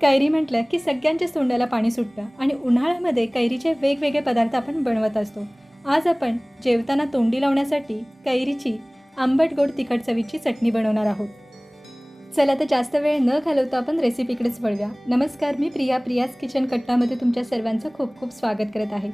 कैरी म्हटलं की सगळ्यांच्याच तोंडाला पाणी सुटतं आणि उन्हाळ्यामध्ये कैरीचे वेगवेगळे पदार्थ आपण बनवत असतो. आज आपण जेवताना तोंडी लावण्यासाठी कैरीची आंबट गोड तिखट चवीची चटणी बनवणार आहोत. चला तर जास्त वेळ न घालवता आपण रेसिपीकडेच वळूया. नमस्कार मी प्रिया प्रियाज किचन कट्टामध्ये तुमच्या सर्वांचं खूप खूप स्वागत करत आहे.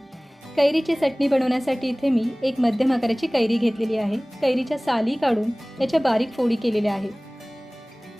कैरीची चटणी बनवण्यासाठी इथे मी एक मध्यम आकाराची कैरी घेतलेली आहे. कैरीच्या साली काढून त्याच्या बारीक फोडी केलेल्या आहेत.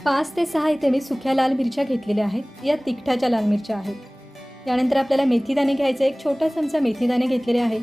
पाच ते सहा इथे मी सुक्या लाल मिरच्या घेतलेल्या आहेत. या तिखटाच्या लाल मिरच्या आहेत. यानंतर आपल्याला मेथीदाणे घ्यायचे एक छोटा चमचा मेथीदाणे घेतलेले आहे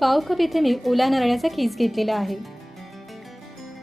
पाव कप इथे मी ओला नारळाचा खीस घेतलेला आहे.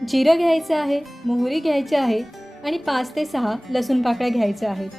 जिरं घ्यायचं आहे मोहरी घ्यायची आहे आणि पाच ते सहा लसूण पाकळ्या घ्यायच्या आहेत.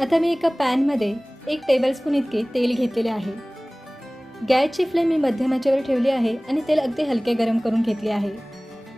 आता मी एका पॅनमध्ये एक टेबलस्पून इतके तेल घेतलेले आहे. गॅसची फ्लेम मी मध्यमाच्यावर ठेवली आहे आणि तेल अगदी हलके गरम करून घेतले आहे.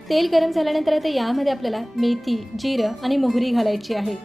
तेल गरम झाल्यानंतर आता यामध्ये आपल्याला मेथी जिरं आणि मोहरी घालायची आहे.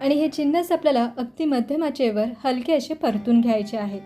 आणि हे जिन्नस आपल्याला अगदी मध्यम आचेवर हलके असे परतून घ्यायचे आहेत.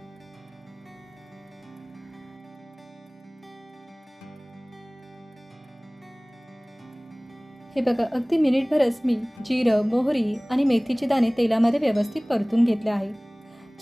हे बघा अगदी मिनिटभरच मी जिरं मोहरी आणि मेथीचे दाणे तेलामध्ये व्यवस्थित परतून घेतले आहे.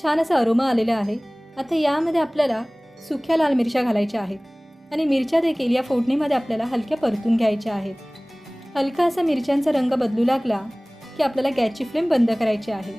छान असा अरोमा आलेला आहे. आता यामध्ये आपल्याला सुक्या लाल मिरच्या घालायच्या आहेत. आणि मिरच्या देखील या फोडणीमध्ये आपल्याला हलक्या परतून घ्यायच्या आहेत. हलका असा मिरच्यांचा रंग बदलू लागला की आपल्याला गॅसची फ्लेम बंद करायची आहे.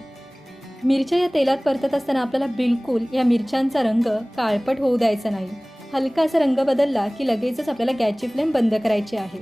मिरच्या या तेलात परतत असताना आपल्याला बिलकुल या मिरच्यांचा रंग काळपट होऊ द्यायचा नाही. हलका असा रंग बदलला की लगेचच आपल्याला गॅसची फ्लेम बंद करायची आहे.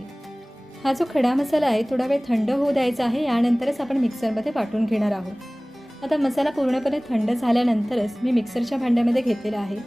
हा जो खडा मसाला आहे थोडा वेळ थंड होऊ द्यायचा आहे यानंतरच आपण मिक्सरमध्ये वाटून घेणार आहोत. आता मसाला पूर्णपणे थंड झाल्यानंतरच मी मिक्सरच्या भांड्यामध्ये घेतलेला आहे.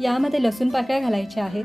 यामध्ये लसूण पाकळ्या घालायच्या आहेत.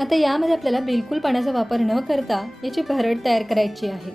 आता यामध्ये आपल्याला बिलकुल पाण्याचा वापर न करता याची भरड तयार करायची आहे.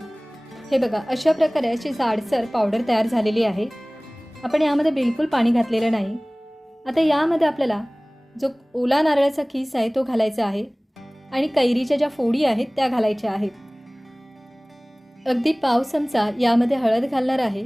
हे बघा अशा प्रकारे अशी जाडसर पावडर तयार झालेली आहे. आपण यामध्ये बिलकुल पाणी घातलेलं नाही. आता यामध्ये आपल्याला जो ओला नारळाचा किस आहे तो घालायचा आहे आणि कैरीच्या ज्या फोडी आहेत त्या घालायच्या आहेत. अगदी पाव चमचा यामध्ये हळद घालणार आहे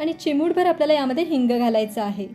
आणि चिमूटभर आपल्याला यामध्ये हिंग घालायचं आहे.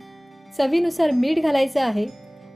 चवीनुसार मीठ घालायचं आहे.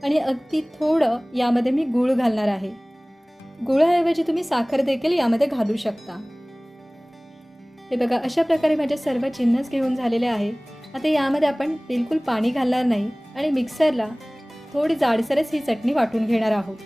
आणि अगदी थोडं यामध्ये मी गूळ घालणार आहे. गुळाऐवजी तुम्ही साखर देखील यामध्ये घालू शकता. हे बघा अशा प्रकारे माझे सर्व चिन्हच घेऊन झालेले आहे. आता यामध्ये आपण बिलकुल पाणी घालणार नाही आणि मिक्सरला थोडी जाडसरच ही चटणी वाटून घेणार आहोत.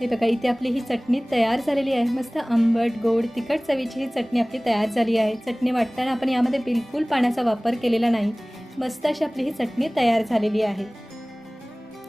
हे बघा इथे आपली ही चटणी तयार झालेली आहे. मस्त आंबट गोड तिखट चवीची ही चटणी आपली तयार झाली आहे. चटणी वाटताना आपण यामध्ये बिलकुल पाण्याचा वापर केलेला नाही. मस्त अशी आपली ही चटणी तयार झालेली आहे.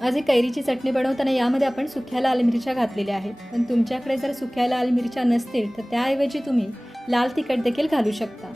आज ही कैरीची चटणी बनवताना यामध्ये आपण सुक्या लाल मिरच्या घातलेल्या आहेत. पण तुमच्याकडे जर सुक्या लाल मिरच्या नसतील तर त्याऐवजी तुम्ही लाल तिखट देखील घालू शकता.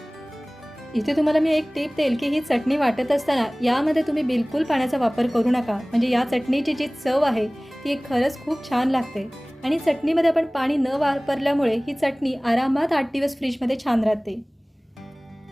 इथे तुम्हाला मी एक टीप देईल की ही चटणी वाटत असताना यामध्ये तुम्ही बिलकुल पाण्याचा वापर करू नका. म्हणजे या चटणीची जी चव आहे ती खरंच खूप छान लागते. आणि चटणीमध्ये आपण पाणी न वापरल्यामुळे ही चटणी आरामात आठ दिवस फ्रीजमध्ये छान राहते.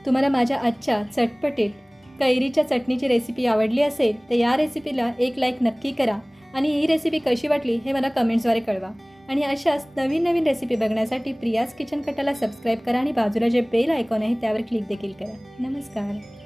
तुम्हाला माझ्या आजच्या चटपटीत कैरीच्या चटणीची रेसिपी आवडली असेल तर या रेसिपीला एक लाईक नक्की करा. आणि ही रेसिपी कशी वाटली हे मला कमेंट्सद्वारे कळवा. आणि अशाच नवीन नवीन रेसिपी बघण्यासाठी प्रियाज किचन कटाला सबस्क्राईब करा आणि बाजूला जे बेल आयकॉन आहे त्यावर क्लिक देखील करा. नमस्कार.